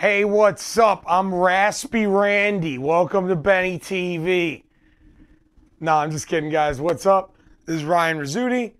Hey, what's up? I'm Raspy Randy. Welcome to Benny TV. No, I'm just kidding, guys. What's up? This is Ryan Rizzuti.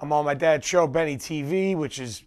I'm on my dad's show, Benny TV, which is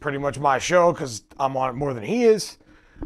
pretty much my show because I'm on it more than he is.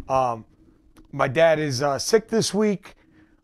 Um, my dad is uh, sick this week.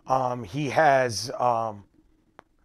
Um, he has. Um,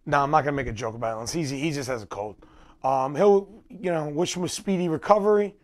no, I'm not gonna make a joke about it. He's, he just has a cold. Um, he'll, you know, wish him a speedy recovery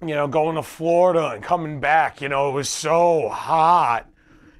you know, going to Florida and coming back, you know, it was so hot.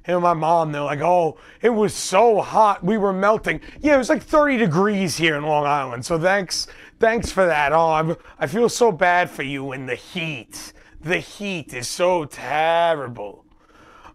Him and my mom, they're like, oh, it was so hot. We were melting. Yeah, it was like 30 degrees here in Long Island. So thanks, thanks for that. Oh, I'm, I feel so bad for you in the heat. The heat is so terrible.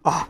Oh.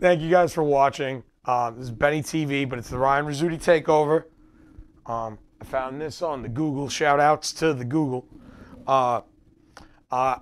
Thank you guys for watching. Um, this is Benny TV, but it's the Ryan Rizzuti Takeover. Um, I found this on the Google. Shout outs to the Google. Uh, uh,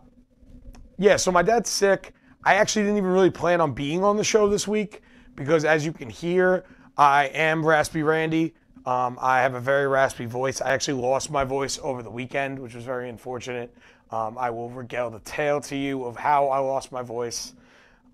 yeah, so my dad's sick. I actually didn't even really plan on being on the show this week because, as you can hear, I am Raspy Randy. Um, I have a very raspy voice. I actually lost my voice over the weekend, which was very unfortunate. Um, I will regale the tale to you of how I lost my voice.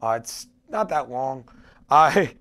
Uh, it's not that long. I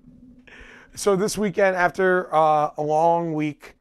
so this weekend, after uh, a long week,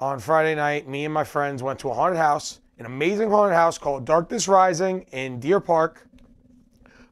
on Friday night, me and my friends went to a haunted house an amazing haunted house called Darkness Rising in Deer Park.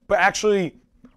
But actually,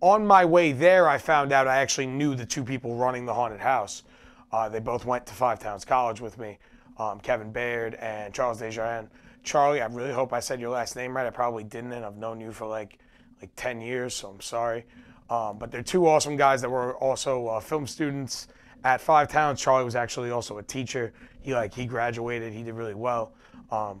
on my way there, I found out I actually knew the two people running the haunted house. Uh, they both went to Five Towns College with me, um, Kevin Baird and Charles Desjardins. Charlie, I really hope I said your last name right. I probably didn't, and I've known you for like like 10 years, so I'm sorry. Um, but they're two awesome guys that were also uh, film students at Five Towns. Charlie was actually also a teacher. He like he graduated. He did really well. Um,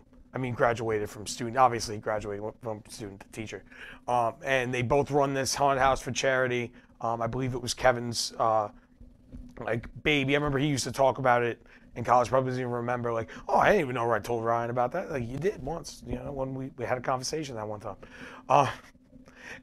I mean, graduated from student, obviously graduated from student to teacher. Um, and they both run this haunted house for charity. Um, I believe it was Kevin's uh, like baby. I remember he used to talk about it in college. Probably doesn't even remember. Like, oh, I didn't even know where I told Ryan about that. Like, you did once, you know, when we, we had a conversation that one time. Uh,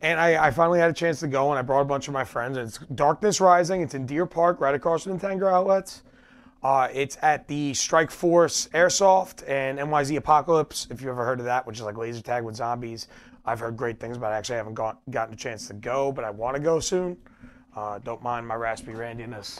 and I, I, finally had a chance to go, and I brought a bunch of my friends. And it's Darkness Rising. It's in Deer Park, right across from the Tanger Outlets. Uh, it's at the Strike Force Airsoft and NYZ Apocalypse, if you ever heard of that, which is like laser tag with zombies. I've heard great things about it. Actually, I haven't got, gotten a chance to go, but I want to go soon. Uh, don't mind my raspy randiness.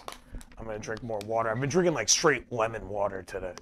I'm going to drink more water. I've been drinking like straight lemon water today.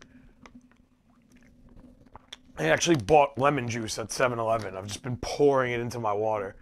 I actually bought lemon juice at 7 Eleven. I've just been pouring it into my water.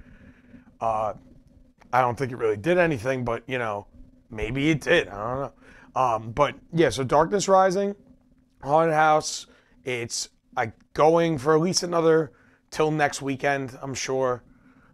Uh, I don't think it really did anything, but you know, maybe it did. I don't know. Um, but yeah, so Darkness Rising, Haunted House. It's like going for at least another till next weekend, I'm sure.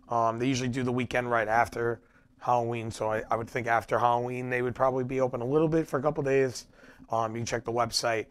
Um, they usually do the weekend right after Halloween, so I, I, would think after Halloween they would probably be open a little bit for a couple days. Um, you check the website.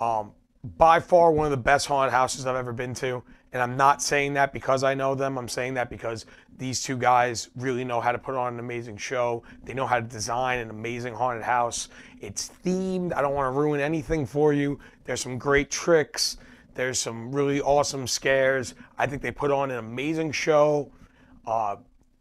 Um, by far one of the best haunted houses I've ever been to. And I'm not saying that because I know them. I'm saying that because these two guys really know how to put on an amazing show. They know how to design an amazing haunted house. It's themed. I don't want to ruin anything for you. There's some great tricks. There's some really awesome scares. I think they put on an amazing show. Uh,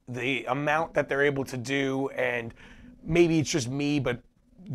the amount that they're able to do, and maybe it's just me, but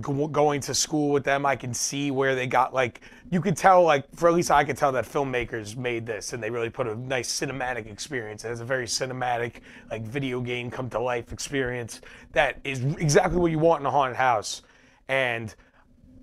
going to school with them, I can see where they got like you could tell like for at least I could tell that filmmakers made this and they really put a nice cinematic experience. It has a very cinematic like video game come to life experience that is exactly what you want in a haunted house. And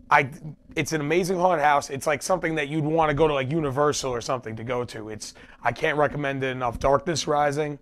I it's an amazing haunted house. It's like something that you'd want to go to like Universal or something to go to. It's I can't recommend it enough. Darkness Rising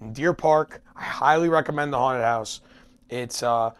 in Deer Park. I highly recommend the haunted house. It's uh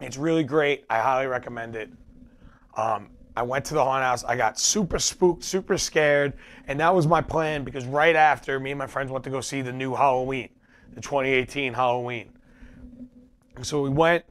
it's really great. I highly recommend it. Um, I went to the haunted house. I got super spooked, super scared, and that was my plan because right after me and my friends went to go see the new Halloween, the 2018 Halloween. So we went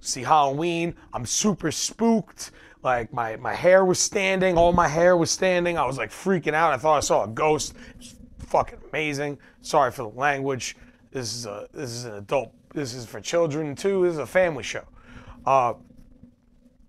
see Halloween. I'm super spooked. Like my my hair was standing, all my hair was standing. I was like freaking out. I thought I saw a ghost. It's fucking amazing. Sorry for the language. This is a this is an adult. This is for children too. This is a family show. Uh,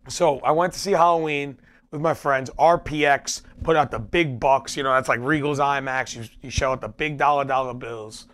so I went to see Halloween with my friends. RPX put out the big bucks. You know, that's like Regal's IMAX. You, you show out the big dollar dollar bills.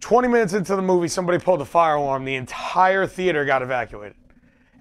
20 minutes into the movie, somebody pulled the fire alarm. The entire theater got evacuated.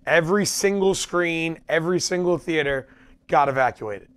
Every single screen, every single theater got evacuated.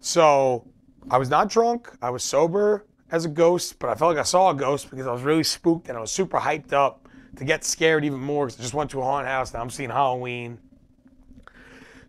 So I was not drunk. I was sober as a ghost, but I felt like I saw a ghost because I was really spooked and I was super hyped up to get scared even more because I just went to a haunted house. Now I'm seeing Halloween.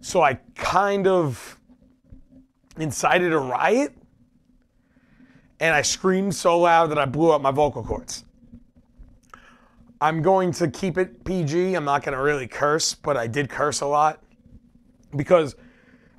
So I kind of incited a riot and I screamed so loud that I blew up my vocal cords. I'm going to keep it PG. I'm not going to really curse, but I did curse a lot because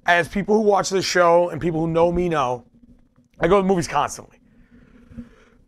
as people who watch the show and people who know me know, I go to movies constantly.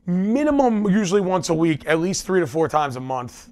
Minimum, usually once a week, at least three to four times a month.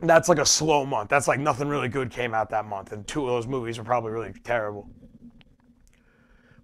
That's like a slow month. That's like nothing really good came out that month, and two of those movies were probably really terrible.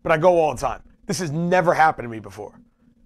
But I go all the time. This has never happened to me before.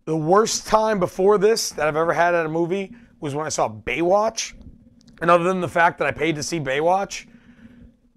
The worst time before this that I've ever had at a movie was when I saw Baywatch. And other than the fact that I paid to see Baywatch,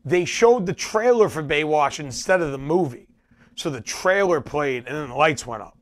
they showed the trailer for Baywatch instead of the movie. So the trailer played and then the lights went up.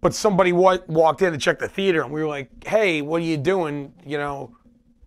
But somebody wa- walked in to check the theater and we were like, hey, what are you doing? You know,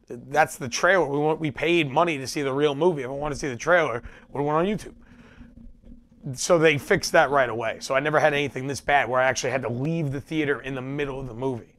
that's the trailer. We want, we paid money to see the real movie. If I want to see the trailer, have went on YouTube so they fixed that right away. So I never had anything this bad where I actually had to leave the theater in the middle of the movie.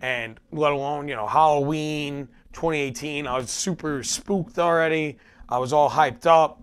And let alone, you know, Halloween 2018, I was super spooked already. I was all hyped up.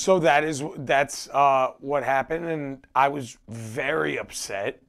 So that is that's uh, what happened, and I was very upset.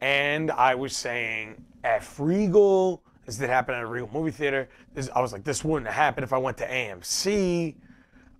And I was saying, "F Regal." This did happen at a Regal movie theater. This, I was like, "This wouldn't have happened if I went to AMC."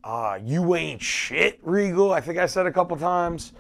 Uh, you ain't shit, Regal. I think I said a couple times.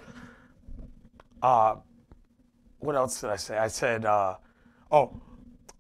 Uh, what else did I say? I said, uh, oh,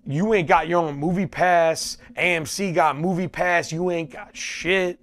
you ain't got your own movie pass. AMC got movie pass. You ain't got shit.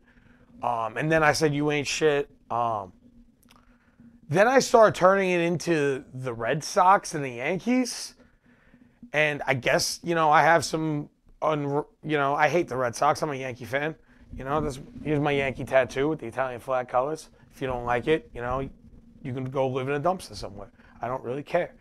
Um, and then I said, you ain't shit. Um, then I started turning it into the Red Sox and the Yankees. And I guess, you know, I have some, un, you know, I hate the Red Sox. I'm a Yankee fan. You know, this here's my Yankee tattoo with the Italian flag colors. If you don't like it, you know, you can go live in a dumpster somewhere. I don't really care.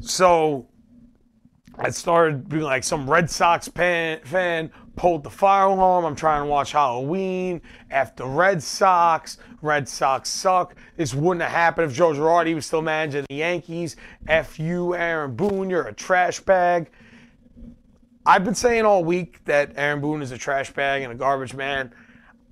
So I started being like some Red Sox fan, fan pulled the fire alarm. I'm trying to watch Halloween after Red Sox. Red Sox suck. This wouldn't have happened if Joe Girardi was still managing the Yankees. F you, Aaron Boone, you're a trash bag. I've been saying all week that Aaron Boone is a trash bag and a garbage man.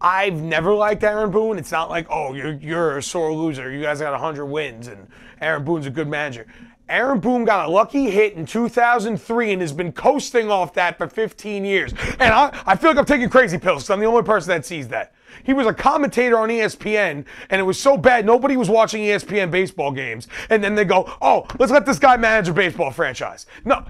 I've never liked Aaron Boone. It's not like, oh, you're, you're a sore loser. You guys got 100 wins and Aaron Boone's a good manager. Aaron Boone got a lucky hit in 2003 and has been coasting off that for 15 years. And I, I feel like I'm taking crazy pills because I'm the only person that sees that. He was a commentator on ESPN, and it was so bad nobody was watching ESPN baseball games. And then they go, "Oh, let's let this guy manage a baseball franchise." No,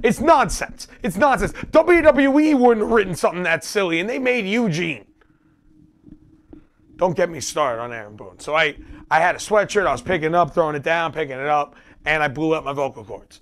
it's nonsense. It's nonsense. WWE wouldn't have written something that silly, and they made Eugene. Don't get me started on Aaron Boone. So I, I had a sweatshirt. I was picking up, throwing it down, picking it up, and I blew up my vocal cords.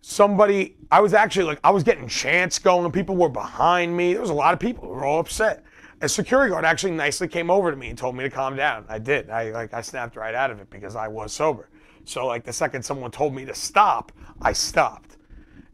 Somebody, I was actually like, I was getting chants going, and people were behind me. There was a lot of people who were all upset a security guard actually nicely came over to me and told me to calm down. I did. I like I snapped right out of it because I was sober. So like the second someone told me to stop, I stopped.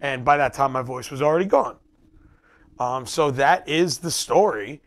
And by that time my voice was already gone. Um, so that is the story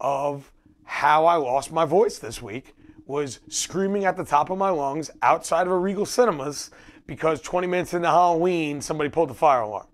of how I lost my voice this week was screaming at the top of my lungs outside of a Regal Cinemas because 20 minutes into Halloween somebody pulled the fire alarm.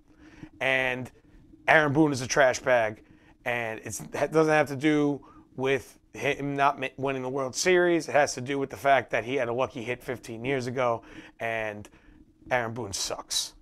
And Aaron Boone is a trash bag and it doesn't have to do with him not winning the World Series. It has to do with the fact that he had a lucky hit 15 years ago, and Aaron Boone sucks.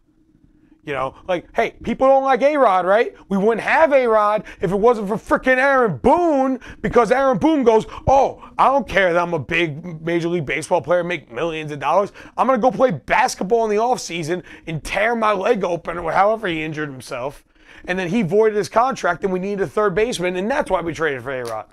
You know, like, hey, people don't like A Rod, right? We wouldn't have A Rod if it wasn't for freaking Aaron Boone, because Aaron Boone goes, Oh, I don't care that I'm a big Major League Baseball player, make millions of dollars. I'm going to go play basketball in the offseason and tear my leg open or however he injured himself and then he voided his contract, and we needed a third baseman, and that's why we traded for A Rod.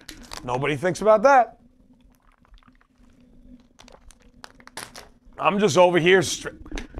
Nobody thinks about that. I'm just over here. This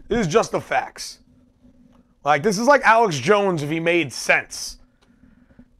is just the facts. Like, this is like Alex Jones if he made sense.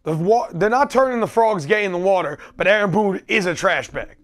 They're not turning the frogs gay in the water, but Aaron Boone is a trash bag.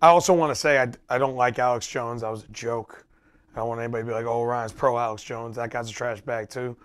I also want to say I, I don't like Alex Jones. That was a joke. I don't want anybody to be like, oh, Ryan's pro Alex Jones. That guy's a trash bag, too.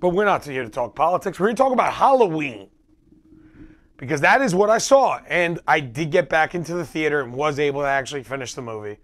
But we're not here to talk politics. We're here to talk about Halloween. because that is what I saw. And I did get back into the theater and was able to actually finish the movie.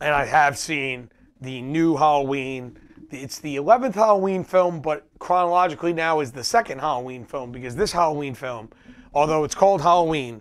And I have seen the new Halloween. It's the 11th Halloween film, but chronologically now is the second Halloween film because this Halloween film, although it's called Halloween,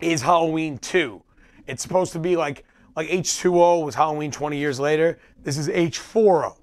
is Halloween 2. It's supposed to be like like H2O was Halloween 20 years later. This is H4O.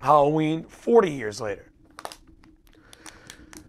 Halloween 40 years later.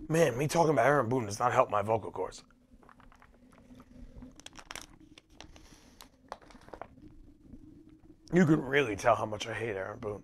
Man, me talking about Aaron Boone does not help my vocal cords. You can really tell how much I hate Aaron Boone.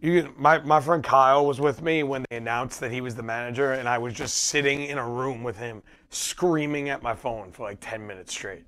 You my, my friend Kyle was with me when they announced that he was the manager, and I was just sitting in a room with him, screaming at my phone for like 10 minutes straight,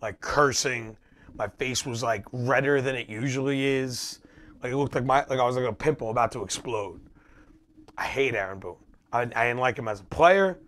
like cursing. My face was like redder than it usually is. Like it looked like my like I was like a pimple about to explode. I hate Aaron Boone. I, I didn't like him as a player.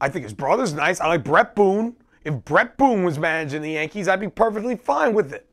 I think his brother's nice. I like Bret Boone. If Bret Boone was managing the Yankees, I'd be perfectly fine with it.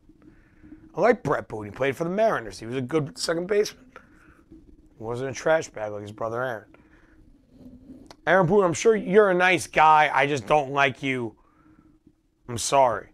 I like Bret Boone. He played for the Mariners. He was a good second baseman. He wasn't a trash bag like his brother Aaron. Aaron Boone, I'm sure you're a nice guy. I just don't like you. I'm sorry.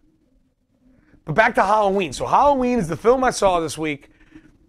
But back to Halloween. So Halloween is the film I saw this week.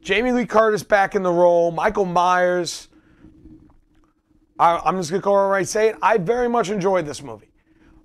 Jamie Lee Curtis back in the role. Michael Myers. I, am just gonna go right say it. I very much enjoyed this movie.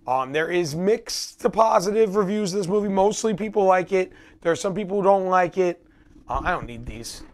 Um, there is mixed to positive reviews of this movie. Mostly people like it. There are some people who don't like it. Uh, I don't need these.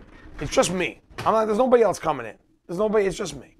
It's just me. I'm not. There's nobody else coming in. There's nobody. It's just me.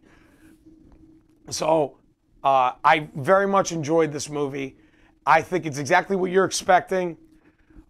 So uh, I very much enjoyed this movie. I think it's exactly what you're expecting.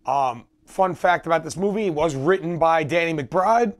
Um, fun fact about this movie: it was written by Danny McBride.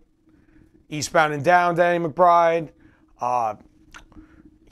Eastbound and Down, Danny McBride. Uh,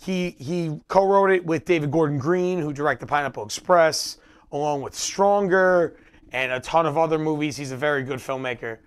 he he co-wrote it with David Gordon Green, who directed Pineapple Express, along with Stronger and a ton of other movies. He's a very good filmmaker,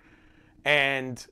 and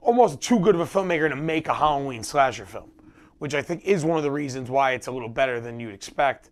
almost too good of a filmmaker to make a Halloween slasher film, which I think is one of the reasons why it's a little better than you'd expect.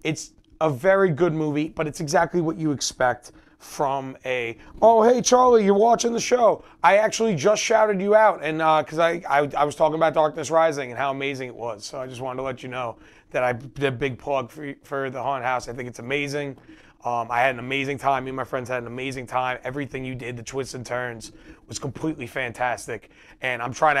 It's a very good movie, but it's exactly what you expect from a oh hey Charlie you're watching the show I actually just shouted you out and because uh, I, I, I was talking about Darkness Rising and how amazing it was so I just wanted to let you know that I did a big plug for, for the haunted house I think it's amazing um, I had an amazing time me and my friends had an amazing time everything you did the twists and turns was completely fantastic and I'm trying to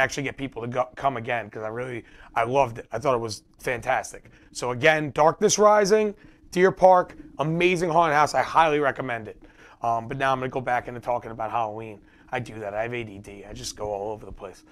actually get people to go, come again because I really I loved it I thought it was fantastic so again Darkness Rising Deer Park amazing haunted house I highly recommend it um, but now I'm going to go back into talking about Halloween. I do that. I have ADD. I just go all over the place.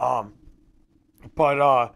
Um, but uh,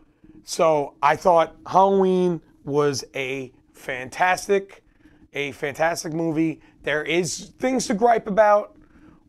so I thought Halloween was a fantastic, a fantastic movie. There is things to gripe about,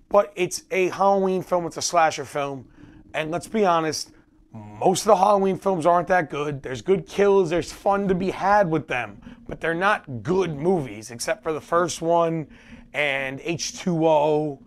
but it's a Halloween film. It's a slasher film, and let's be honest. Most of the Halloween films aren't that good. There's good kills, there's fun to be had with them, but they're not good movies, except for the first one and H2O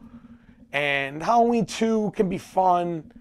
and Halloween 2 can be fun.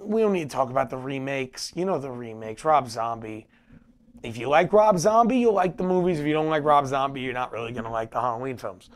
We don't need to talk about the remakes. You know the remakes. Rob Zombie. If you like Rob Zombie, you'll like the movies. If you don't like Rob Zombie, you're not really going to like the Halloween films,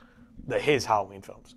the his Halloween films.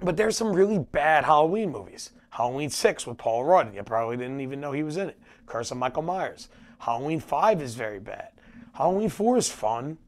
But there's some really bad Halloween movies. Halloween 6 with Paul Rudd. You probably didn't even know he was in it. Curse of Michael Myers. Halloween 5 is very bad. Halloween 4 is fun.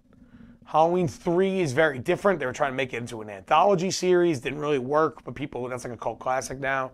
Halloween 3 is very different. They were trying to make it into an anthology series. Didn't really work, but people, that's like a cult classic now.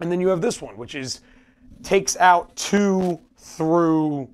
And then you have this one, which is takes out 2 through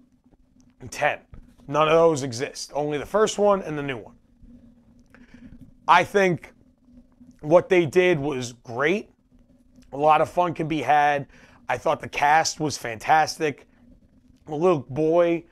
10. None of those exist. Only the first one and the new one. I think what they did was great. A lot of fun can be had. I thought the cast was fantastic. The little boy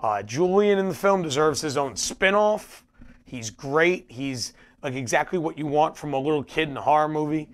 uh, Julian in the film deserves his own spin-off. He's great. He's like exactly what you want from a little kid in a horror movie.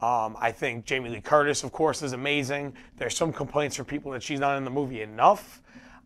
Um, I think Jamie Lee Curtis, of course, is amazing. There's some complaints from people that she's not in the movie enough.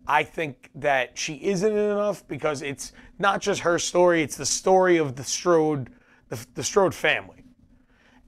I think that she isn't enough because it's not just her story; it's the story of the Strode, the, the Strode family,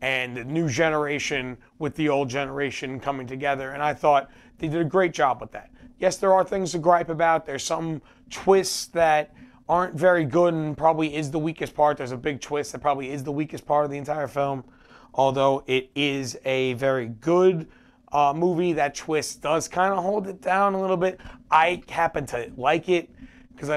and the new generation with the old generation coming together. And I thought they did a great job with that. Yes, there are things to gripe about. There's some twists that aren't very good and probably is the weakest part. There's a big twist that probably is the weakest part of the entire film, although it is a very good uh, movie. That twist does kind of hold it down a little bit. I happen to like it because I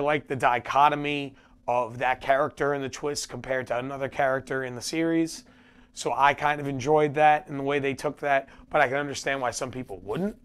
like the dichotomy of that character in the twist compared to another character in the series. So I kind of enjoyed that and the way they took that, but I can understand why some people wouldn't.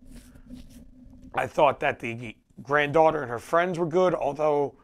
I thought that the granddaughter and her friends were good, although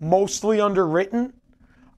mostly underwritten.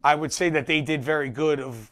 I would say that they did very good of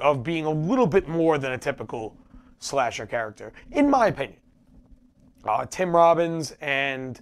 of being a little bit more than a typical slasher character, in my opinion. Uh, Tim Robbins and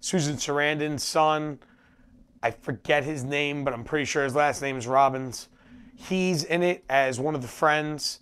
Susan Sarandon's son, I forget his name, but I'm pretty sure his last name is Robbins. He's in it as one of the friends,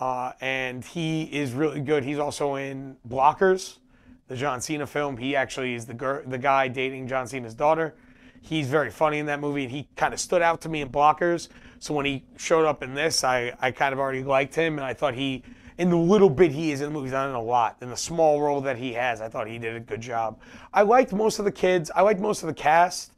uh, and he is really good. He's also in Blockers, the John Cena film. He actually is the the guy dating John Cena's daughter. He's very funny in that movie, and he kind of stood out to me in Blockers. So when he showed up in this, I, I kind of already liked him, and I thought he, in the little bit he is in the movie, he's not in a lot. In the small role that he has, I thought he did a good job. I liked most of the kids. I liked most of the cast.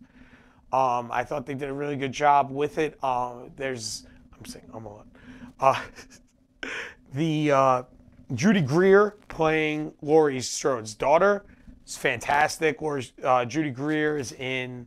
Um, I thought they did a really good job with it. Uh, there's, I'm saying, I'm a lot. Uh, the uh, Judy Greer playing Laurie Strode's daughter is fantastic. Laurie, uh, Judy Greer is in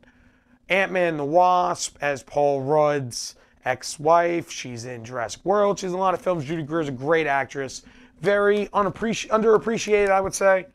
Ant Man the Wasp as Paul Rudd's ex-wife. She's in Jurassic World. She's in a lot of films. Judy Greer is a great actress, very unappreci- underappreciated, I would say,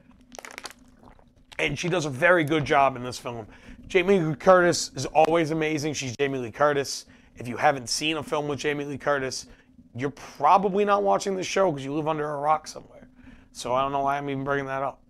and she does a very good job in this film. Jamie Lee Curtis is always amazing. She's Jamie Lee Curtis. If you haven't seen a film with Jamie Lee Curtis, you're probably not watching the show because you live under a rock somewhere. So I don't know why I'm even bringing that up.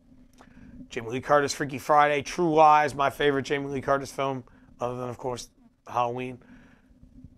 Jamie Lee Curtis, Freaky Friday, True Lies, my favorite Jamie Lee Curtis film, other than, of course, Halloween,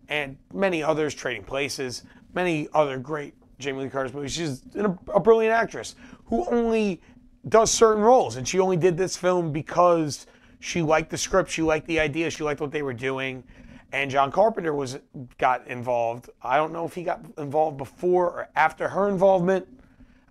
and many others, Trading Places, many other great Jamie Lee Curtis movies. She's a, brilliant actress who only does certain roles, and she only did this film because she liked the script, she liked the idea, she liked what they were doing, and John Carpenter was got involved. I don't know if he got involved before or after her involvement.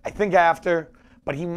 I think after, but he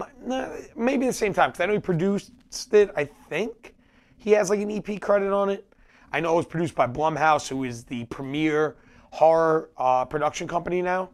maybe the same time because I know he produced it. I think he has like an EP credit on it. I know it was produced by Blumhouse, who is the premier horror uh, production company now.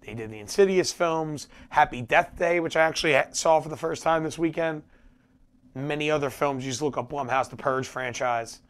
They did the Insidious films, Happy Death Day, which I actually saw for the first time this weekend. Many other films. You just look up Blumhouse, the Purge franchise.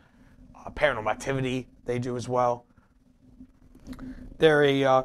Uh, Paranormal Activity, they do as well. They're a uh,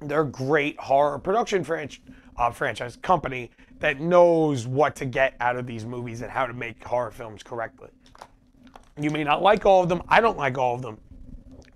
they're a great horror production franch- uh, franchise company that knows what to get out of these movies and how to make horror films correctly. You may not like all of them. I don't like all of them,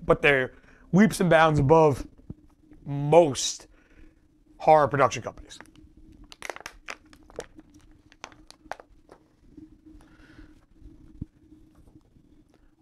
but they're leaps and bounds above most horror production companies.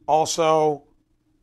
Also,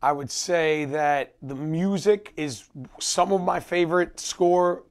I would say that the music is some of my favorite score,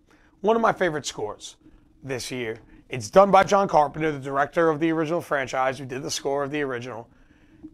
one of my favorite scores this year. It's done by John Carpenter, the director of the original franchise, who did the score of the original.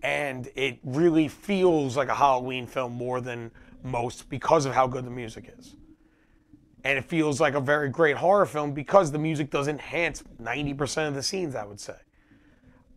And it really feels like a Halloween film more than most because of how good the music is. And it feels like a very great horror film because the music does enhance 90% of the scenes, I would say.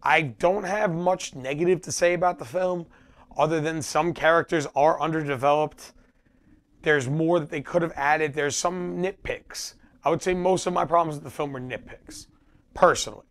I don't have much negative to say about the film other than some characters are underdeveloped. There's more that they could have added. There's some nitpicks. I would say most of my problems with the film are nitpicks, personally.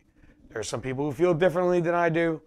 There's some people who feel differently than I do.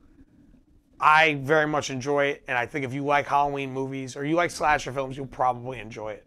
I very much enjoy it, and I think if you like Halloween movies or you like slasher films, you'll probably enjoy it.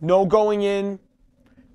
No going in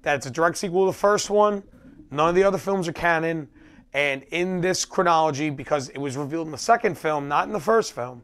that it's a direct sequel to the first one. None of the other films are canon. And in this chronology, because it was revealed in the second film, not in the first film,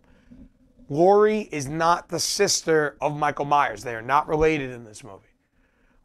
Laurie is not the sister of Michael Myers. They are not related in this movie,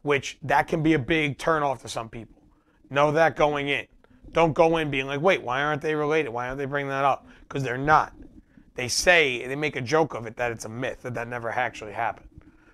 which that can be a big turnoff to some people. Know that going in. Don't go in being like, wait, why aren't they related? Why aren't they bringing that up? Because they're not. They say, they make a joke of it that it's a myth, that that never actually happened.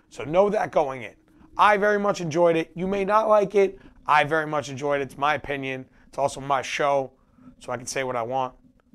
So know that going in. I very much enjoyed it. You may not like it. I very much enjoyed it. It's my opinion. It's also my show, so I can say what I want.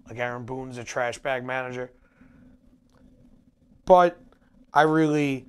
Like Aaron Boone's a trash bag manager. But I really,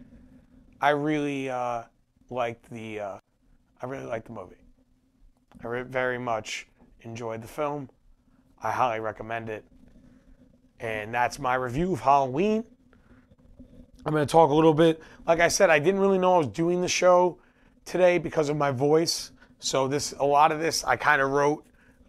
I really uh, liked the, uh, I really liked the movie. I re- very much enjoyed the film. I highly recommend it. And that's my review of Halloween. I'm going to talk a little bit. Like I said, I didn't really know I was doing the show today because of my voice. So this a lot of this I kind of wrote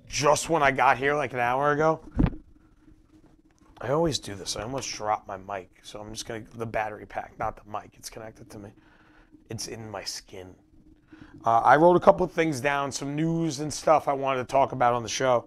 just when I got here like an hour ago. I always do this. I almost drop my mic, so I'm just gonna the battery pack, not the mic. It's connected to me. It's in my skin. Uh, I wrote a couple of things down, some news and stuff I wanted to talk about on the show.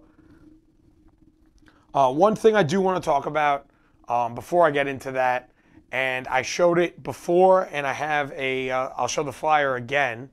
Uh, one thing I do want to talk about um, before I get into that, and I showed it before, and I have a. will uh, show the flyer again.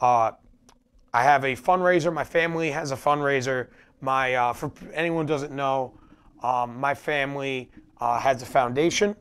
Uh, I have a fundraiser. My family has a fundraiser. My uh, for anyone who doesn't know, um, my family has a foundation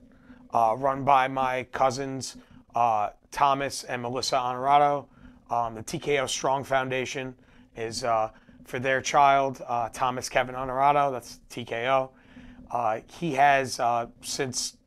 run by my cousins Thomas and Melissa Honorado. Um, the TKO Strong Foundation is uh, for their child, uh, Thomas Kevin Honorado. That's TKO. Uh, he has, since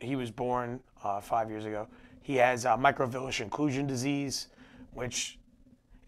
he was born five years ago, he has microvillus inclusion disease, which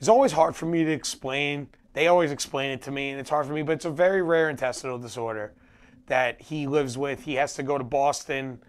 is always hard for me to explain. They always explain it to me, and it's hard for me, but it's a very rare intestinal disorder that he lives with. He has to go to Boston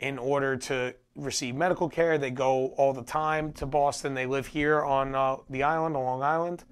in order to receive medical care. They go all the time to Boston. They live here on uh, the island, on Long Island.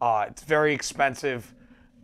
Uh, it's very expensive.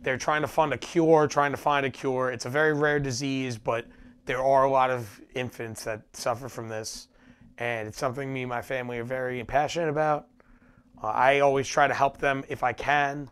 They're trying to fund a cure, trying to find a cure. It's a very rare disease, but there are a lot of infants that suffer from this. And it's something me and my family are very passionate about. Uh, I always try to help them if I can.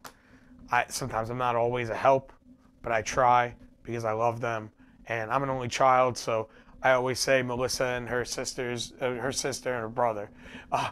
I, sometimes I'm not always a help, but I try because I love them. And I'm an only child, so I always say Melissa and her sisters, uh, her sister and her brother, uh,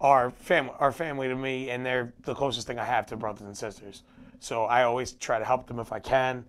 are family, are family to me, and they're the closest thing I have to brothers and sisters. So I always try to help them if I can.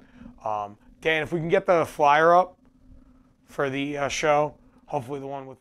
Um, Dan, if we can get the flyer up for the uh, show, hopefully the one with.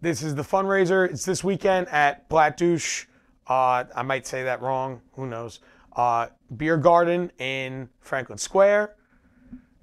This is the fundraiser. It's this weekend at Black Douche. Uh, I might say that wrong. Who knows? Uh, Beer Garden in Franklin Square.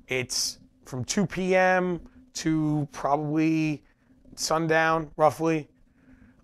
It's from 2 p.m. to probably sundown, roughly.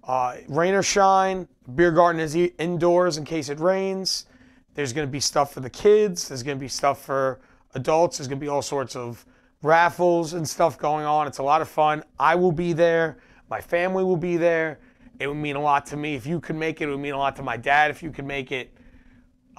Uh, rain or shine, beer garden is indoors in case it rains. There's going to be stuff for the kids. There's going to be stuff for adults. There's going to be all sorts of raffles and stuff going on. It's a lot of fun. I will be there. My family will be there. It would mean a lot to me if you could make it. It would mean a lot to my dad if you could make it.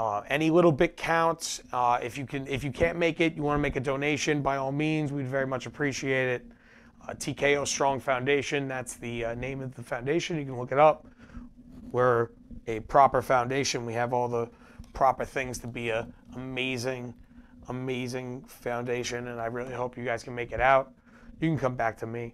Uh, any little bit counts. Uh, if you can, if you can't make it, you want to make a donation. By all means, we'd very much appreciate it. Uh, TKO Strong Foundation. That's the uh, name of the foundation. You can look it up. We're a proper foundation. We have all the proper things to be a amazing, amazing foundation, and I really hope you guys can make it out. You can come back to me.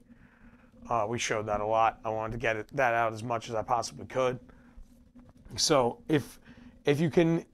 Uh, we showed that a lot. I wanted to get it, that out as much as I possibly could. So if if you can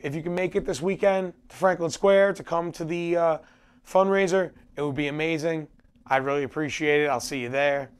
if you can make it this weekend to Franklin Square to come to the uh, fundraiser, it would be amazing. I'd really appreciate it. I'll see you there.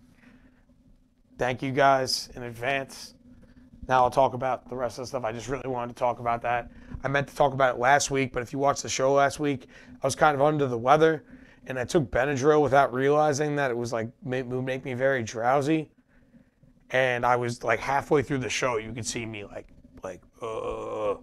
Thank you guys in advance. Now I'll talk about the rest of the stuff. I just really wanted to talk about that. I meant to talk about it last week, but if you watched the show last week, I was kind of under the weather, and I took Benadryl without realizing that it was like would make me very drowsy. And I was like halfway through the show, you could see me like like uh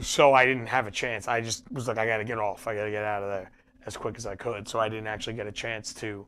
so I didn't have a chance. I just was like, I got to get off. I got to get out of there as quick as I could. So I didn't actually get a chance to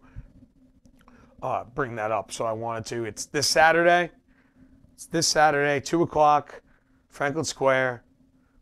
uh, bring that up. So I wanted to. It's this Saturday. It's this Saturday, 2 o'clock, Franklin Square,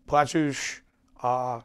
Plachush uh,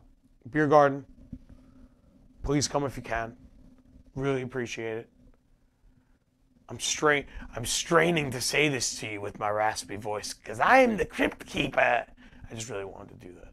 Beer Garden. Please come if you can. Really appreciate it. I'm strain I'm straining to say this to you with my raspy voice because I am the crypt keeper. I just really wanted to do that.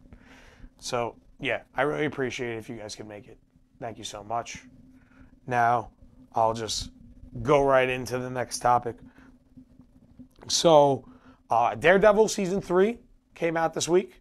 So, yeah, I really appreciate it if you guys could make it. Thank you so much. Now, I'll just go right into the next topic. So, uh, Daredevil season three came out this week.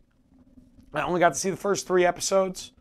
I only got to see the first three episodes.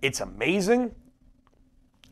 It's amazing.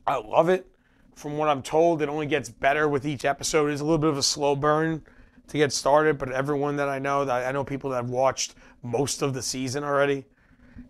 I love it. From what I'm told, it only gets better with each episode. It's a little bit of a slow burn to get started, but everyone that I know, that I know people that have watched most of the season already,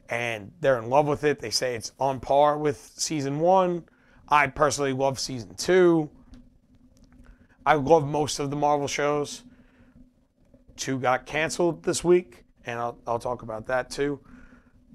and they're in love with it. They say it's on par with season one. I personally love season two. I love most of the Marvel shows. Two got canceled this week, and I'll, I'll talk about that too.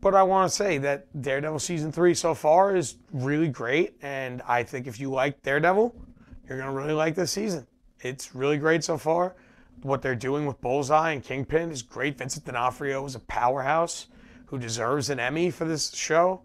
But I want to say that Daredevil season three so far is really great, and I think if you like Daredevil, you're gonna really like this season. It's really great so far. What they're doing with Bullseye and Kingpin is great. Vincent D'Onofrio is a powerhouse who deserves an Emmy for this show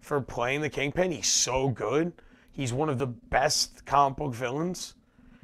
for playing the Kingpin. He's so good. He's one of the best comic book villains.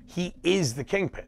He is the Kingpin.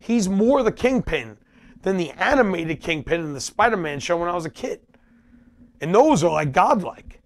He's more the Kingpin than the animated Kingpin in the Spider-Man show when I was a kid. And those are like godlike.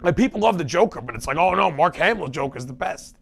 Like people love the Joker, but it's like, oh no, Mark Hamill Joker is the best.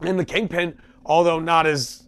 And the Kingpin, although not as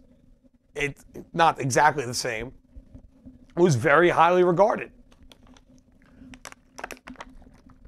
it not exactly the same, It was very highly regarded.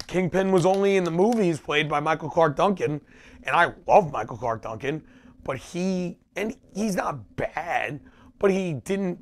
Kingpin was only in the movies played by Michael Clarke Duncan, and I love Michael Clarke Duncan, but he and he's not bad, but he didn't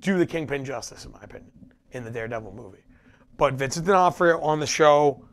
do the Kingpin justice in my opinion in the Daredevil movie. But Vincent D'Onofrio on the show,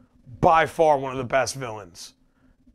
by far one of the best villains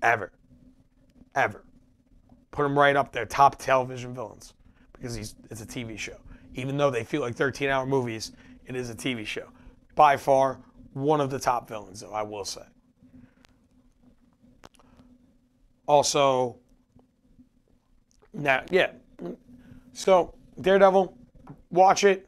ever, ever. Put him right up there, top television villains, because it's a TV show. Even though they feel like 13-hour movies, it is a TV show. By far one of the top villains, though, I will say. Also, now, yeah. So, Daredevil, watch it.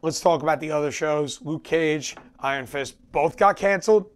Let's talk about the other shows. Luke Cage, Iron Fist, both got canceled.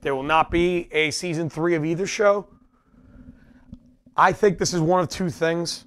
There will not be a season three of either show. I think this is one of two things.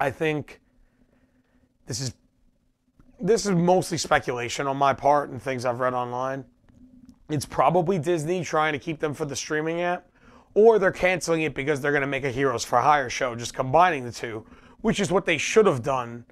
I think this is this is mostly speculation on my part and things I've read online. It's probably Disney trying to keep them for the streaming app, or they're canceling it because they're going to make a Heroes for Hire show, just combining the two, which is what they should have done.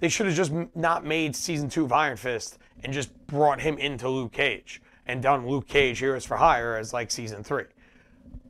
They should have just not made season two of Iron Fist and just brought him into Luke Cage and done Luke Cage Heroes for Hire as like season three.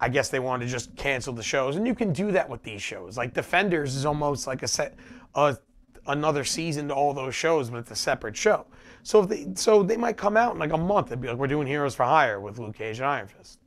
I guess they wanted to just cancel the shows, and you can do that with these shows. Like Defenders is almost like a set, a another season to all those shows, but it's a separate show. So if they so they might come out in like a month and be like, we're doing Heroes for Hire with Luke Cage and Iron Fist.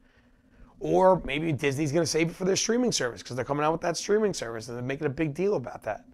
Or maybe Disney's going to save it for their streaming service because they're coming out with that streaming service and they're making a big deal about that.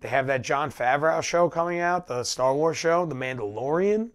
They have that Jon Favreau show coming out, the Star Wars show, The Mandalorian,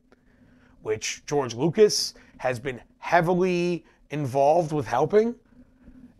which George Lucas has been heavily involved with helping.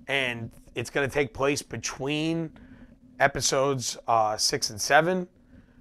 And it's going to take place between episodes uh, six and seven.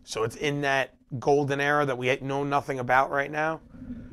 So it's in that golden era that we know nothing about right now.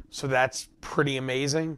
So that's pretty amazing.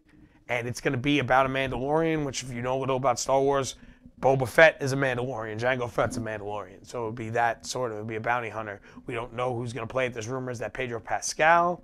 And it's going to be about a Mandalorian, which, if you know a little about Star Wars, Boba Fett is a Mandalorian. Jango Fett's a Mandalorian. So it would be that sort of, it would be a bounty hunter. We don't know who's going to play it. There's rumors that Pedro Pascal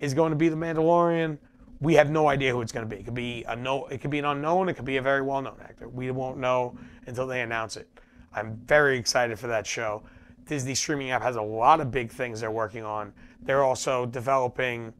is going to be the Mandalorian. We have no idea who it's going to be. It could be a no. It could be an unknown. It could be a very well-known actor. We won't know until they announce it. I'm very excited for that show. Disney streaming app has a lot of big things they're working on. They're also developing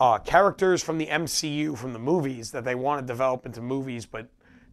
uh, characters from the MCU from the movies that they want to develop into movies, but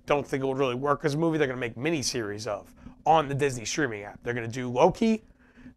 don't think it will really work as a movie. They're going to make miniseries of on the Disney streaming app. They're going to do Loki.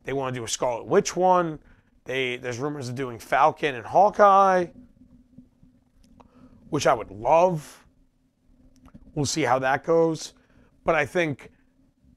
They want to do a Scarlet Witch one. They there's rumors of doing Falcon and Hawkeye, which I would love. We'll see how that goes. But I think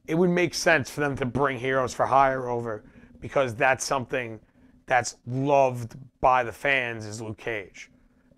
it would make sense for them to bring Heroes for Hire over because that's something that's loved by the fans is Luke Cage.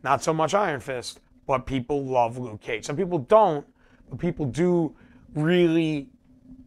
Not so much Iron Fist, but people love Luke Cage. Some people don't, but people do really,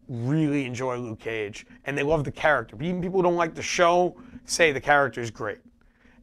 really enjoy Luke Cage and they love the character. Even people who don't like the show say the character is great.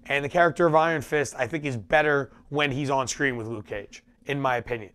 And the character of Iron Fist, I think, is better when he's on screen with Luke Cage, in my opinion.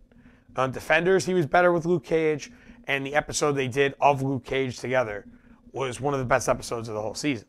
On Defenders, he was better with Luke Cage and the episode they did of Luke Cage together was one of the best episodes of the whole season,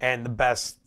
and the best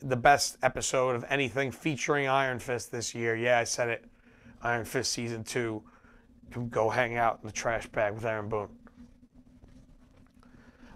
the best episode of anything featuring Iron Fist this year. Yeah, I said it. Iron Fist season two. Go hang out in the trash bag with Aaron Boone.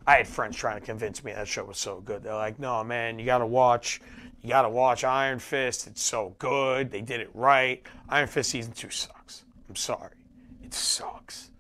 I had friends trying to convince me that show was so good. They're like, "No, man, you got to watch. You got to watch Iron Fist. It's so good. They did it right. Iron Fist season two sucks. I'm sorry, it sucks."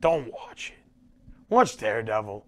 Don't watch it. Watch Daredevil.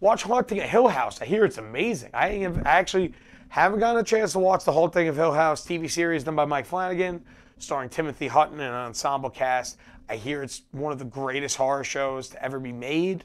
Watch Haunting at Hill House. I hear it's amazing. I, have, I actually haven't gotten a chance to watch the whole thing of Hill House TV series done by Mike Flanagan, starring Timothy Hutton and an ensemble cast. I hear it's one of the greatest horror shows to ever be made.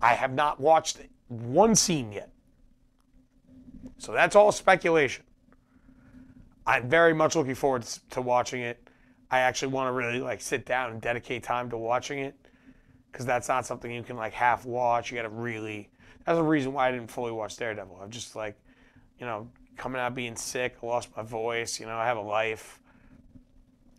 I have not watched one scene yet. So that's all speculation. I'm very much looking forward to watching it. I actually want to really like sit down and dedicate time to watching it because that's not something you can like half watch. You got to really. That's the reason why I didn't fully watch Daredevil. I'm just like, you know, coming out being sick. I lost my voice. You know, I have a life,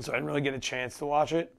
so I didn't really get a chance to watch it.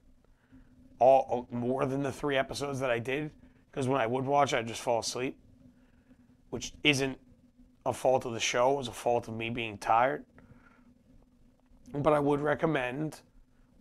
All more than the three episodes that I did, because when I would watch, I'd just fall asleep, which isn't a fault of the show. It was a fault of me being tired. But I would recommend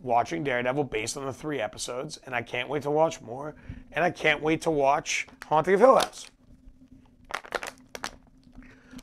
watching Daredevil based on the three episodes, and I can't wait to watch more. And I can't wait to watch Haunting of Hill House.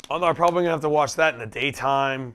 Although I'm probably gonna have to watch that in the daytime,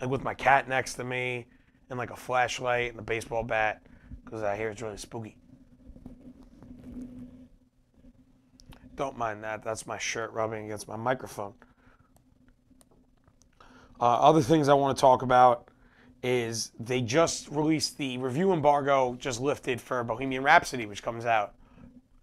like with my cat next to me, and like a flashlight and a baseball bat, because I hear it's really spooky. Don't mind that. That's my shirt rubbing against my microphone. Uh, other things I want to talk about is they just released the review embargo, just lifted for Bohemian Rhapsody, which comes out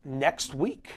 next week.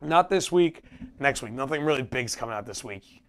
Not this week, next week. Nothing really big's coming out this week.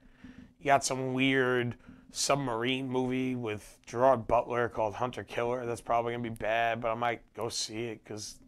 You got some weird submarine movie with Gerard Butler called Hunter Killer. That's probably going to be bad, but I might go see it because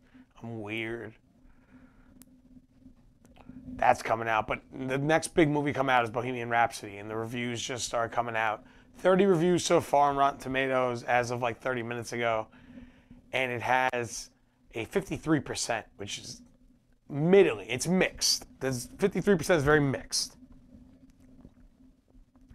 I'm weird. That's coming out. But the next big movie coming out is Bohemian Rhapsody, and the reviews just started coming out. 30 reviews so far on Rotten Tomatoes as of like 30 minutes ago, and it has a 53%, which is middling. It's mixed. There's 53% is very mixed.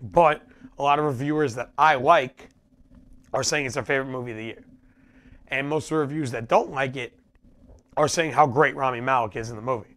But a lot of reviewers that I like are saying it's their favorite movie of the year. And most of the reviews that don't like it are saying how great Rami Malek is in the movie.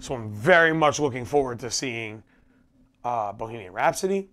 So I'm very much looking forward to seeing uh, Bohemian Rhapsody.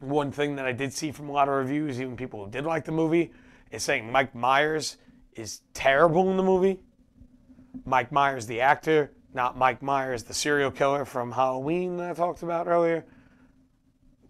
One thing that I did see from a lot of reviews, even people who did like the movie, is saying Mike Myers is terrible in the movie. Mike Myers, the actor, not Mike Myers, the serial killer from Halloween that I talked about earlier.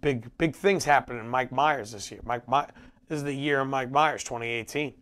Big big things happen in Mike Myers this year. Mike My- this is the year of Mike Myers, 2018.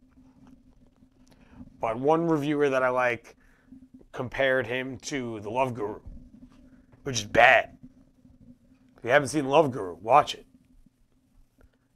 But one reviewer that I like compared him to the Love Guru, which is bad. If you haven't seen Love Guru, watch it.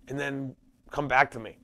And then come back to me.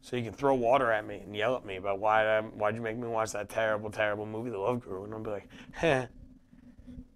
So you can throw water at me and yell at me about why why'd you make me watch that terrible, terrible movie, The Love Guru? And I'll be like, heh,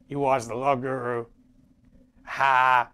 you watched The Love Guru. Ha.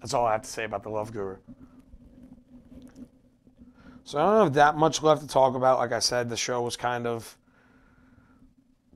That's all I have to say about The Love Guru. So I don't have that much left to talk about. Like I said, the show was kind of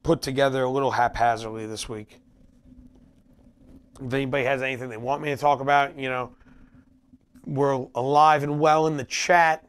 put together a little haphazardly this week. If anybody has anything they want me to talk about, you know, we're alive and well in the chat.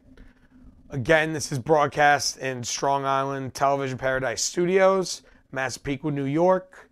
Again, this is broadcast in Strong Island Television Paradise Studios, Massapequa, New York.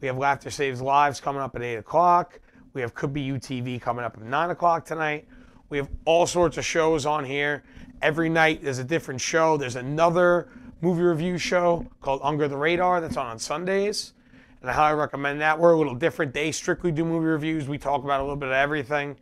We have Laughter Saves Lives coming up at 8 o'clock. We have Could Be UTV coming up at 9 o'clock tonight. We have all sorts of shows on here. Every night there's a different show. There's another movie review show called Under the Radar that's on on Sundays. And I highly recommend that. We're a little different. They strictly do movie reviews. We talk about a little bit of everything.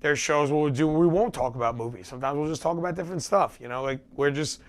There's shows we'll do we won't talk about movies. Sometimes we'll just talk about different stuff. You know, like we're just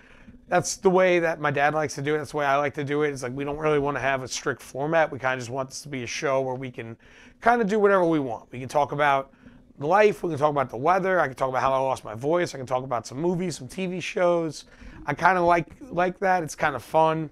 that's the way that my dad likes to do it. That's the way I like to do it. It's like we don't really want to have a strict format. We kind of just want this to be a show where we can kind of do whatever we want. We can talk about life. We can talk about the weather. I can talk about how I lost my voice. I can talk about some movies, some TV shows. I kind of like like that. It's kind of fun.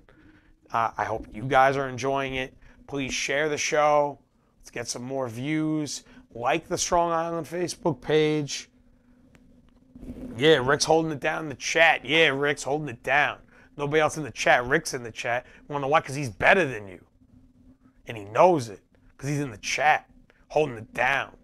Uh, I hope you guys are enjoying it. Please share the show. Let's get some more views. Like the Strong Island Facebook page. Yeah, Rick's holding it down in the chat. Yeah, Rick's holding it down. Nobody else in the chat. Rick's in the chat. Want to know why? Because he's better than you. And he knows it. Because he's in the chat, holding it down.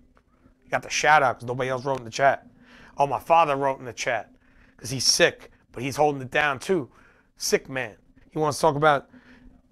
He got the shout out because nobody else wrote in the chat. Oh, my father wrote in the chat because he's sick, but he's holding it down too. Sick man. He wants to talk about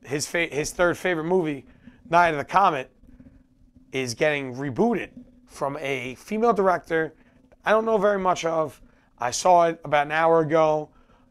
his fa- his third favorite movie, Night of the Comet, is getting rebooted from a female director I don't know very much of. I saw it about an hour ago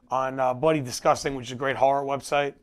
on uh, Bloody Disgusting, which is a great horror website.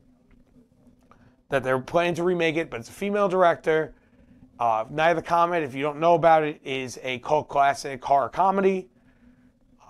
That they're planning to remake it, but it's a female director. Uh, Night of the Comet, if you don't know about it, is a cult classic horror comedy.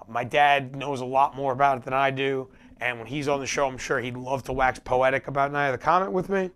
My dad knows a lot more about it than I do, and when he's on the show, I'm sure he'd love to wax poetic about Night of the Comet with me.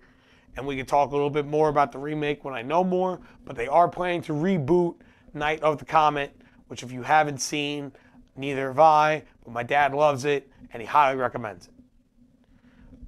and we can talk a little bit more about the remake when I know more. But they are planning to reboot Night of the Comet, which if you haven't seen, neither have I, but my dad loves it and he highly recommends it.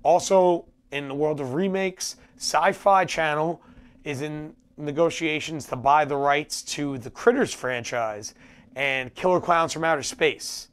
Also, in the world of remakes, Sci Fi Channel is in negotiations to buy the rights to the Critters franchise and Killer Clowns from Outer Space.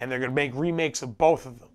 And they're going to make remakes of both of them,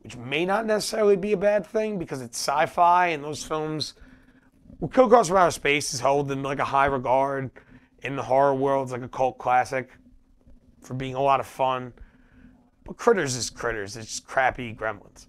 which may not necessarily be a bad thing because it's sci fi and those films. Well, Killer Clowns from Outer Space is held in like a high regard in the horror world. It's like a cult classic for being a lot of fun. But Critters is Critters. It's just crappy gremlins.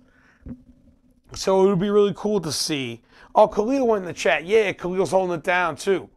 So it would be really cool to see. Oh, Khalil went in the chat. Yeah, Khalil's holding it down too.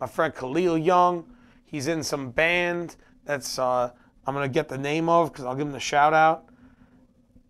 My friend Khalil Young. He's in some band that's uh, I'm gonna get the name of because I'll give him the shout out.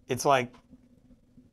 It's like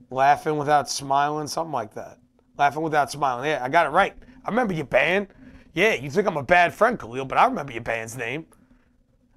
laughing without smiling, something like that. Laughing without smiling. Yeah, I got it right. I remember your band. Yeah, you think I'm a bad friend, Khalil, but I remember your band's name.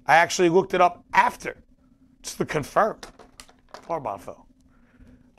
I actually looked it up after, just to confirm. Water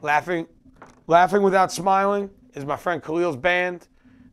Laughing, laughing without smiling is my friend Khalil's band.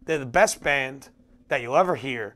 They're the best band that you'll ever hear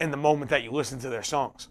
in the moment that you listen to their songs.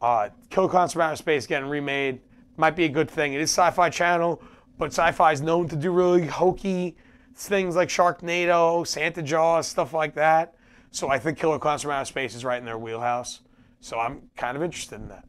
Uh, Killer Clowns from Outer Space getting remade might be a good thing. It is Sci-Fi Channel, but Sci-Fi is known to do really hokey things like Sharknado, Santa Jaws, stuff like that. So I think Killer Clowns from Outer Space is right in their wheelhouse. So I'm kind of interested in that.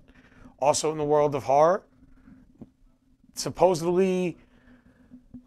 Also in the world of horror, supposedly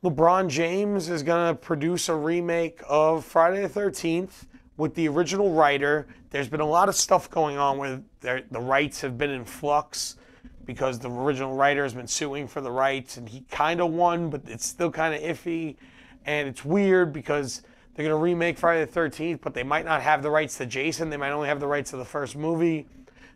LeBron James is going to produce a remake of Friday the 13th with the original writer. There's been a lot of stuff going on where the rights have been in flux because the original writer has been suing for the rights and he kind of won, but it's still kind of iffy. And it's weird because they're going to remake Friday the 13th, but they might not have the rights to Jason. They might only have the rights to the first movie.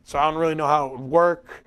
So I don't really know how it would work.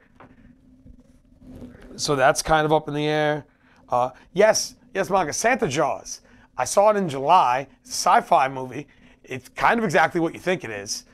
So that's kind of up in the air. Uh, yes, Yes, manga. Santa Jaws. I saw it in July. It's a sci-fi movie. It's kind of exactly what you think it is.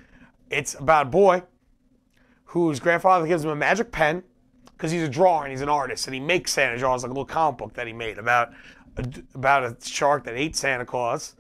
It's about a boy whose grandfather gives him a magic pen because he's a drawer and he's an artist, and he makes Santa Jaws like a little comic book that he made about a, about a shark that ate Santa Claus,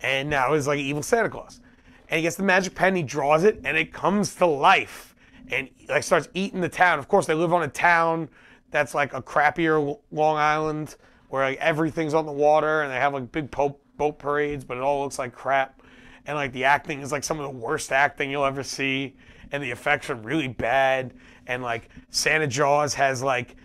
and now he's like an evil Santa Claus. And he gets the magic pen, he draws it, and it comes to life, and like starts eating the town. Of course, they live on a town that's like a crappier Long Island where like everything's on the water and they have like big boat, boat parades, but it all looks like crap. And like the acting is like some of the worst acting you'll ever see, and the effects are really bad. And like Santa Jaws has like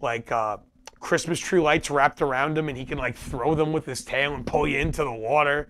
like uh, Christmas tree lights wrapped around him, and he can like throw them with his tail and pull you into the water.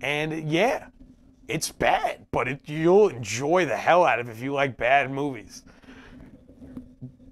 And yeah, it's bad, but it, you'll enjoy the hell out of it if you like bad movies.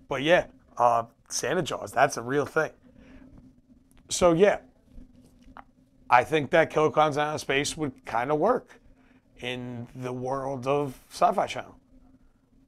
But yeah, uh, Santa Jaws, that's a real thing so yeah, I think that Killer Clowns Out of Space would kind of work in the world of Sci-Fi Channel.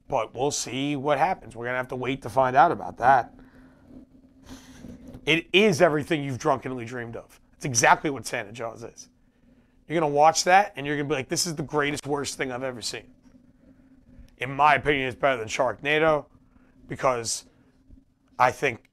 But we'll see what happens. We're gonna have to wait to find out about that. It is everything you've drunkenly dreamed of. It's exactly what Santa Jaws is. You're gonna watch that and you're gonna be like, this is the greatest, worst thing I've ever seen. In my opinion, it's better than Sharknado because I think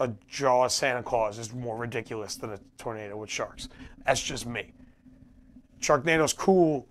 a jaw Santa Claus is more ridiculous than a tornado with sharks. That's just me. Sharknado's cool.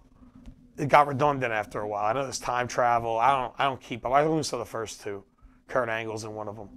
It got redundant after a while. I know there's time travel. I don't. I don't keep up. I only saw the first two. Kurt Angle's in one of them.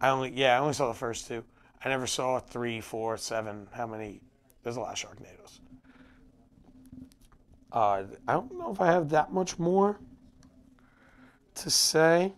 I only. Yeah, I only saw the first two. I never saw three, four, seven. How many? There's a lot of Sharknadoes. Uh, I don't know if I have that much more to say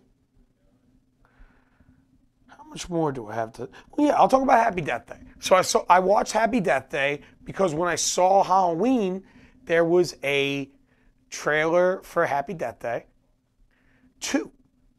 much more do I have to? Well, yeah, I'll talk about Happy Death Day. So I saw I watched Happy Death Day because when I saw Halloween, there was a trailer for Happy Death Day 2,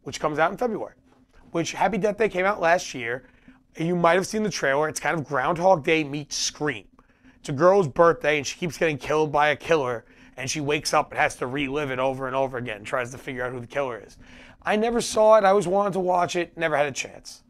which comes out in February. Which Happy Death Day came out last year. You might have seen the trailer. It's kind of Groundhog Day meets Scream. It's a girl's birthday and she keeps getting killed by a killer and she wakes up and has to relive it over and over again and tries to figure out who the killer is. I never saw it. I always wanted to watch it, never had a chance.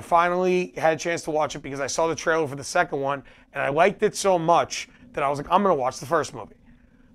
I finally had a chance to watch it because I saw the trailer for the second one and I liked it so much that I was like, I'm going to watch the first movie.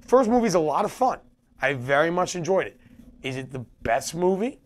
First movie is a lot of fun. I very much enjoyed it. Is it the best movie?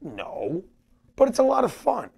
No. but it's a lot of fun.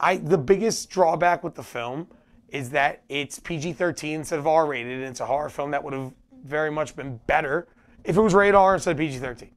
I the biggest drawback with the film is that it's PG-13 instead of R-rated, and it's a horror film that would have very much been better if it was rated R instead of PG-13.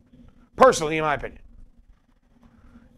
Personally, in my opinion.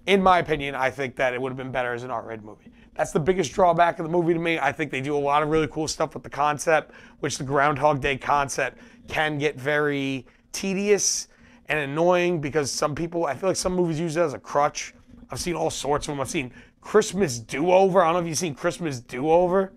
In my opinion, I think that it would have been better as an R-rated movie. That's the biggest drawback of the movie to me. I think they do a lot of really cool stuff with the concept, which the Groundhog Day concept can get very tedious and annoying because some people, I feel like some movies use it as a crutch. I've seen all sorts of them. I've seen Christmas Do Over. I don't know if you've seen Christmas Do Over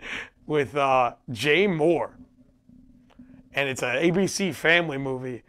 with uh, Jay Mohr. And it's an ABC family movie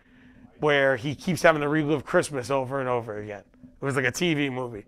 where he keeps having to relive Christmas over and over again. It was like a TV movie.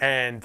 And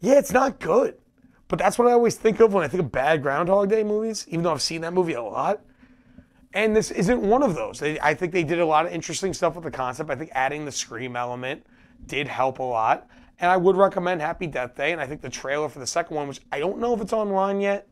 yeah, it's not good. But that's what I always think of when I think of bad Groundhog Day movies, even though I've seen that movie a lot. And this isn't one of those. I think they did a lot of interesting stuff with the concept. I think adding the scream element did help a lot. And I would recommend Happy Death Day. And I think the trailer for the second one, which I don't know if it's online yet.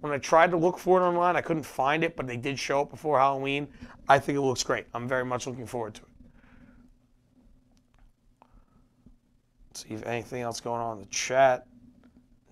When I tried to look for it online, I couldn't find it, but they did show it before Halloween. I think it looks great. I'm very much looking forward to it. Let's see if anything else going on in the chat.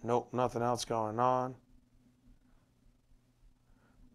Nope, nothing else going on.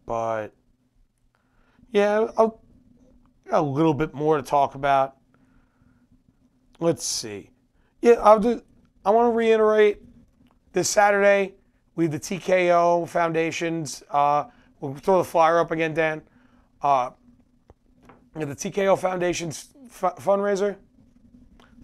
But yeah, I'll, a little bit more to talk about. Let's see. Yeah, I'll do. I want to reiterate this Saturday we have the TKO Foundations. Uh, we'll throw the flyer up again, Dan. Uh, the TKO Foundation's f- fundraiser,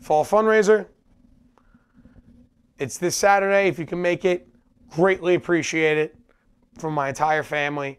fall fundraiser. It's this Saturday. If you can make it, greatly appreciate it from my entire family.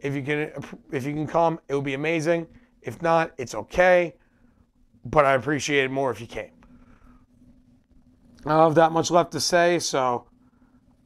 If you can, if you can come, it would be amazing. If not, it's okay. But I appreciate it more if you came. I don't have that much left to say, so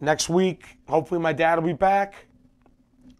next week, hopefully my dad will be back.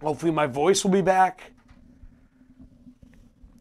Hopefully my voice will be back.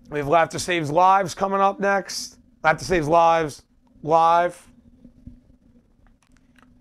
We have Laughter Saves Lives coming up next. Laughter Saves Lives live.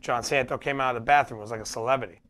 John Santo came out of the bathroom, was like a celebrity.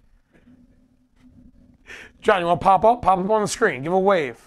John, you want to pop up? Pop up on the screen. Give a wave.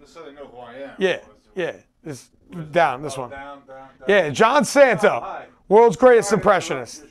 Just so they know who I am. Yeah, yeah. This down, this Oh, one. Down, down, down. Yeah, John Santo, hi. world's greatest Sorry to interrupt impressionist.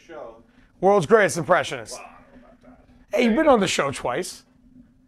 World's greatest impressionist. I don't know about that. Hey, you've been on the show twice.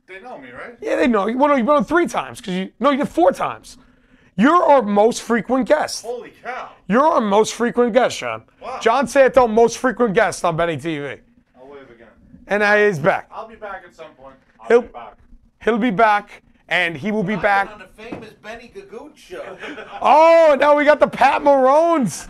They know me, right? Yeah, they know. you. Well, no, you've been on three times because you. No, you did four times. You're our most frequent guest. Holy cow. You're our most frequent guest, John. Wow. John Santo, most frequent guest on Benny TV, I'll wave again. and uh, he's back. I'll be back at some point. I'll He'll- be back. He'll be back, and he will be back. on the famous Benny Gagoot show. Oh, now we got the Pat Maroons.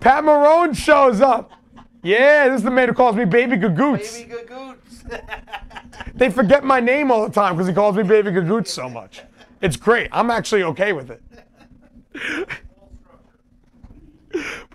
Pat Marone shows up. Yeah, this is the man who calls me Baby Gagoots. Baby Gagoots. They forget my name all the time because he calls me Baby Gagoots so much. It's great. I'm actually okay with it.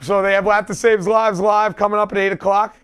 so they have Laughter Saves Lives live coming up at 8 o'clock.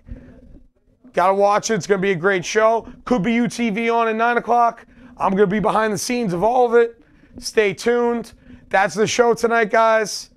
Gotta watch it. It's gonna be a great show. Could be UTV on at 9 o'clock. I'm gonna be behind the scenes of all of it. Stay tuned. That's the show tonight, guys.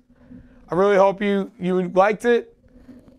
I really hope you you liked it.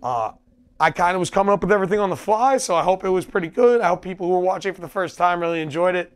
Uh, I kind of was coming up with everything on the fly, so I hope it was pretty good. I hope people who were watching for the first time really enjoyed it.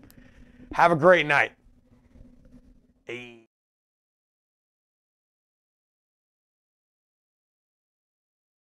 Have a great night. Hey.